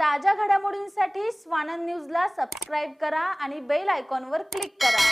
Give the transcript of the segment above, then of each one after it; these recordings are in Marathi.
ताज्या घडामोडींसाठी स्वानंद न्यूजला सबस्क्राईब करा आणि बेल आयकॉनवर क्लिक करा.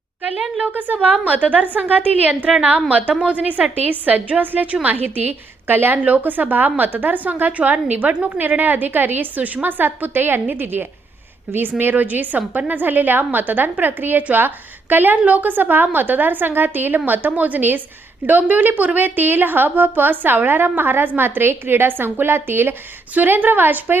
कल्याण लोकसभा मतदारसंघातील यंत्रणा मतमोजणीसाठी सज्ज असल्याची माहिती कल्याण लोकसभा मतदारसंघाच्या निवडणूक निर्णय अधिकारी सुषमा सातपुते यांनी दिली आहे. वीस मे रोजी संपन्न झालेल्या मतदान प्रक्रियेच्या कल्याण लोकसभा मतदारसंघातील मतमोजणीस डोंबिवली पूर्वेतील हबहप सावळाराम महाराज म्हात्रे क्रीडा संकुलातील सुरेंद्र वाजपेयी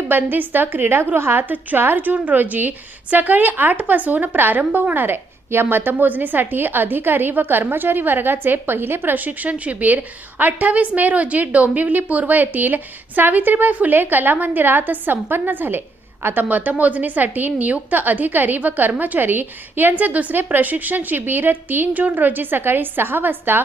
बंदिस्त क्रीडागृहात चार जून रोजी सकाळी आठपासून प्रारंभ होणार आहे. या मतमोजणीसाठी अधिकारी व कर्मचारी वर्गाचे पहिले प्रशिक्षण शिबिर अठ्ठावीस मे रोजी डोंबिवली पूर्व येथील सावित्रीबाई फुले कला मंदिरात संपन्न झाले. आता मतमोजणीसाठी नियुक्त अधिकारी व कर्मचारी यांचे दुसरे प्रशिक्षण शिबिर तीन जून रोजी सकाळी सहा वाजता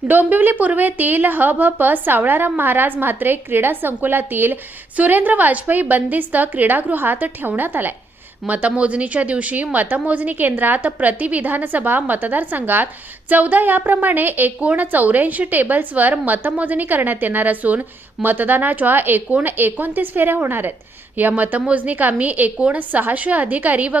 डोंबिवली पूर्वेतील ह भ प सावळाराम महाराज म्हात्रे क्रीडा संकुलातील सुरेंद्र वाजपेयी बंदिस्त क्रीडागृहात ठेवण्यात आलाय. मतमोजणीच्या दिवशी मतमोजणी केंद्रात प्रति विधानसभा मतदारसंघात चौदा याप्रमाणे एकूण चौऱ्याऐंशी टेबल्सवर मतमोजणी करण्यात येणार असून मतदानाच्या एकूण एकोणतीस फेऱ्या होणार आहेत. या मतमोजणी कामी एकूण सहाशे अधिकारी व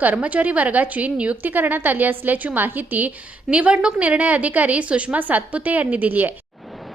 कर्मचारी वर्गाची नियुक्ती करण्यात आली असल्याची माहिती निवडणूक निर्णय अधिकारी सुषमा सातपुते यांनी दिली आहे.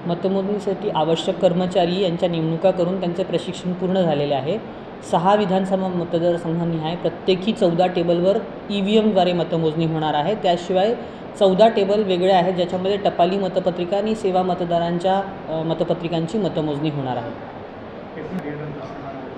मतमोजणीसाठी आवश्यक कर्मचारी यांच्या नेमणुका करून त्यांचे प्रशिक्षण पूर्ण झालेले आहे. सहा विधानसभा मतदारसंघानिहाय प्रत्येकी चौदा टेबलवर ई व्ही एमद्वारे मतमोजणी होणार आहे. त्याशिवाय चौदा टेबल वेगळे आहेत ज्याच्यामध्ये टपाली मतपत्रिका आणि सेवा मतदारांच्या मतपत्रिकांची मतमोजणी होणार आहे.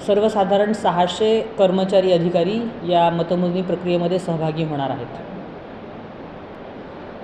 सर्वसाधारण सहाशे कर्मचारी अधिकारी या मतमोजणी प्रक्रियेमध्ये सहभागी होणार आहेत.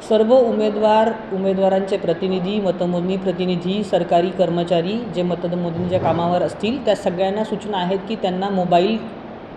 सर्व उमेदवार उमेदवारांचे प्रतिनिधी मतमोजणी प्रतिनिधी सरकारी कर्मचारी जे मतमोजणीच्या कामावर असतील त्या सगळ्यांना सूचना आहेत की त्यांना मोबाईल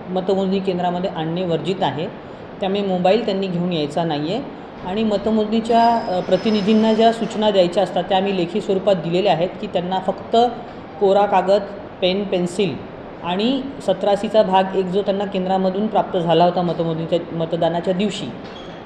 मतमोजणी केंद्रामध्ये आणणे वर्जित आहे. त्यामुळे मोबाईल त्यांनी घेऊन यायचा नाही आहे आणि मतमोजणीच्या प्रतिनिधींना ज्या सूचना द्यायच्या असतात त्या आम्ही लेखी स्वरूपात दिलेल्या आहेत की त्यांना फक्त कोरा कागद पेन पेन्सिल आणि सतराशीचा भाग एक जो त्यांना केंद्रामधून प्राप्त झाला होता मतमोजणीच्या मतदानाच्या दिवशी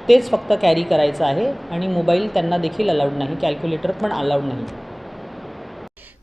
तेच फक्त कॅरी करायचं आहे आणि मोबाईल त्यांना देखील अलाउड नाही कॅल्क्युलेटर पण अलाउड नाही.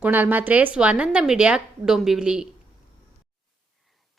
कुणाल म्हात्रे स्वानंद मीडिया डोंबिवली.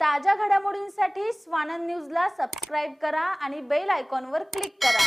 ताज्या घडामोडींसाठी स्वानंद न्यूजला सबस्क्राईब करा आणि बेल आयकॉनवर क्लिक करा.